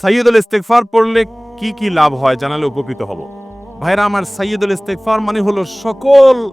সাইয়দুল ইস্তেগফার পড়লে কি কি লাভ হয় জানালে উপকৃত হব। ভাইরা, আমার সাইয়দুল ইস্তেগফার মানে হলো সকল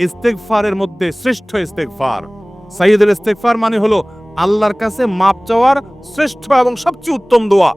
ইস্তেগফারের মধ্যে শ্রেষ্ঠ ইস্তেগফার। সাইয়দুল ইস্তেগফার মানে হলো আল্লাহর কাছে মাপ চাওয়ার শ্রেষ্ঠ এবং সবচেয়ে উত্তম দোয়া।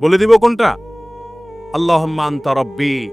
বলে দিব কোনটা? আল্লাহুম্মা আনতা রব্বি।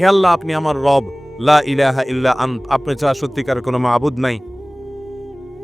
হে আল্লাহ, আপনি আমার রব। লা ইলাহা ইল্লা আন্ত। আপনি ছাড়া সত্যিকার কোনো মাবুদ নাই।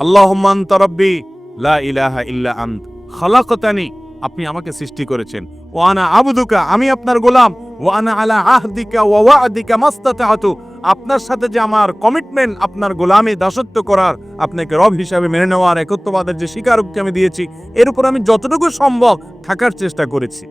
আল্লাহুম্মা আনতা রব্বি। লা ইলাহা ইল্লা আন্ত। খালাকতানি। আপনি আমাকে সৃষ্টি করেছেন। ওয়া আনা আবদুকা, আমি আপনার গোলাম। ওয়া আনা আলা আহদিকা ওয়া ওয়াদিকা মাস্তাতাতু। আপনার সাথে যে আমার কমিটমেন্ট আপনার গোলামে, দাসত্ব করার আপনাকে রব হিসাবে মেনে নেওয়ার একত্ববাদের যে স্বীকারোক্তি আমি দিয়েছি, এর উপর আমি যতটুকু সম্ভব থাকার চেষ্টা করেছি।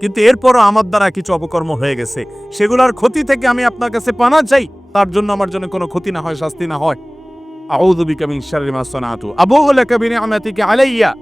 কিন্তু এরপরও আমার দ্বারা কিছু অপকর্ম হয়ে গেছে। সেগুলোর ক্ষতি থেকে আমি আপনার কাছে পানা চাই। তার জন্য আমার জন্য কোনো ক্ষতি না হয়, শাস্তি না হয়। আউযু বিকা মিন শাররি আবু আলাইয়া।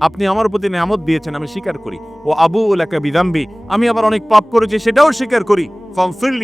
আপনি আমার প্রতি নিয়ামত দিয়েছেন, আমি স্বীকার করি। ও আবু লাকা বিদাম্বি আমি আবার অনেক পাপ করেছি, সেটাও স্বীকার করি।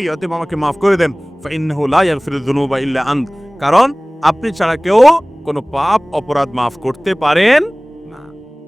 অতএব আমাকে মাফ করে দেন। ফাইন্নাহু লা ইয়াগফিরু যুনুবা ইল্লা আন্ত। কারণ আপনি ছাড়া কেউ কোনো পাপ, অপরাধ মাফ করতে পারেন না।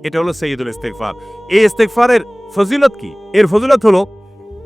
এটা হলো সৈয়দুল ইস্তেগফার। এই ইস্তেগফারের ফজিলত কি? এর ফজিলত হলো,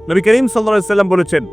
নবী করিম সাল্লাল্লাহু আলাইহি সাল্লাম বলেছেন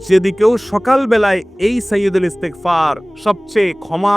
যদি কেউ সকাল বেলায় এই সৈয়দুল ইস্তেগফার সবচেয়ে ক্ষমা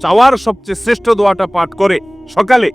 চাওয়ার সবচেয়ে শ্রেষ্ঠ দোয়াটা পাঠ করে সকালে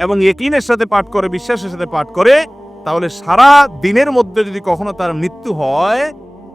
এবং ইকিনের সাথে পাঠ করে, বিশ্বাসের সাথে পাঠ করে, তাহলে সারা দিনের মধ্যে যদি কখনো তার মৃত্যু হয়,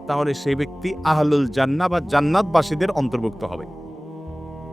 তাহলে সেই ব্যক্তি আহলুল জান্না বা জান্নাতবাসীদের অন্তর্ভুক্ত হবে।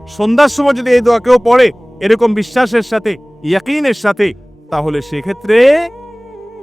সন্ধ্যার সময় যদি এই দোয়া কেউ পড়ে এরকম বিশ্বাসের সাথে, ইয়াকিনের সাথে, তাহলে সেক্ষেত্রে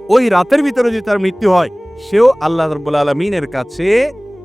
ওই রাতের ভিতরে যদি তার মৃত্যু হয় সেও আল্লাহ রব্বুল আলমিনের কাছে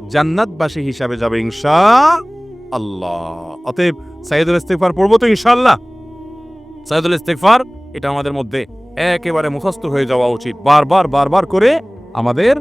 জান্নাতবাসী হিসাবে যাবে ইনশা আল্লাহ অতএব সাইদুল ইস্তেকফার পড়ব তো ইনশাল্লাহ সাইদুল ইস্তেকফার এটা আমাদের মধ্যে একেবারে মুখস্থ হয়ে যাওয়া উচিত। বারবার বারবার করে আমাদের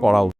পড়া উচিত।